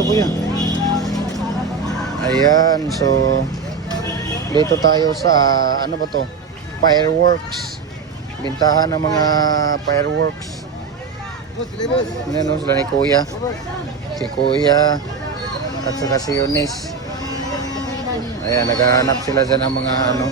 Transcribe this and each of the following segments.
dito kuya. Ayan, so dito tayo sa ano ba to? Fireworks. Bintahan ng mga fireworks. Ano sila ni Kuya? Si Kuya at saka si Eunice. Ayan, naghahanap sila dyan ng mga ano.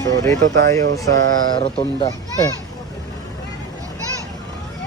So dito tayo sa rotunda. Eh.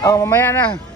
Oh, mamaya na.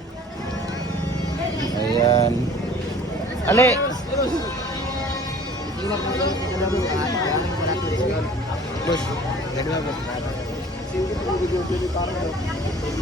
Ayan. Ali.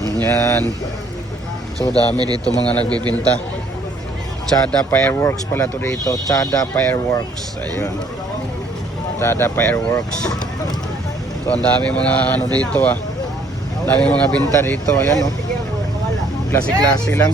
Ayan. So dami dito mga nagbibinta. Chada Fireworks pala to dito. Chada Fireworks. Ayun. Chada Fireworks. So ang dami mga ano dito ah. Dami mga binta dito. Ayan oh. Klase-klase lang.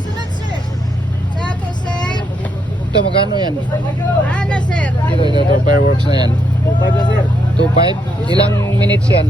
Sa sir. Ito magkano yan? Ano, sir? Ito, ito, ito, fireworks na yan. 2.5 na sir. 2.5? Ilang minutes yan?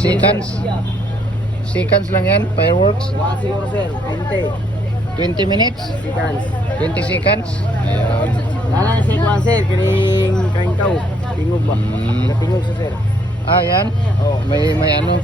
Seconds? Seconds lang yan, fireworks? 1 siguro sir. 20. 20 minutes? Seconds. 20 seconds? Ayun. Lala na siya kwan sir. Kining kain kau. Tingog ba? Mm. Tingog siya sir. Ah, yan? Oo. May, may ano,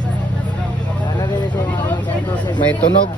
kain sir. may tunog.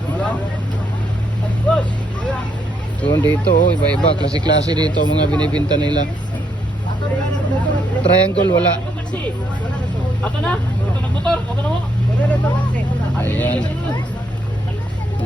So dito, oh, iba-iba, klase-klase dito mga binibinta nila. Triangle wala. Ato na. Ito ng motor. Ato na mo. Ayan.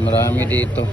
Marami dito.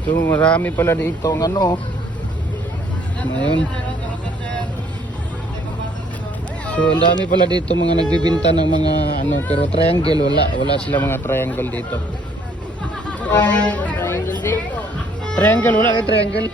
So marami pala dito ang ano. Ngayon. So ang dami pala dito mga nagbibinta ng mga ano pero triangle wala wala sila mga triangle dito. Triangle wala kay triangle.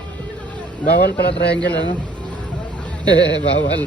Bawal pala triangle ano. Bawal.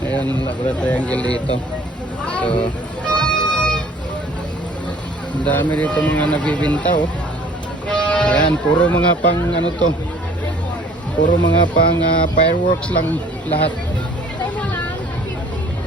Ayun wala pala triangle dito. So ang dami dito mga nagbibinta oh. Ayan, puro mga pang ano to. Puro mga pang ah, fireworks lang lahat.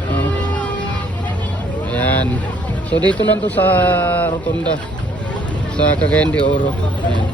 Oh. Ayan. So dito lang to sa Rotunda. Sa Cagayan de Oro. Ayan.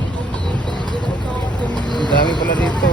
Dami pala dito.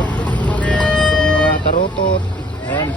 Mga tarotot. Ayan.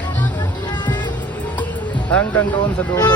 Hanggang doon sa dulo.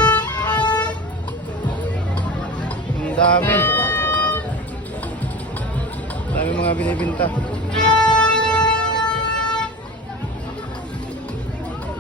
Ang. Dami mga binibinta.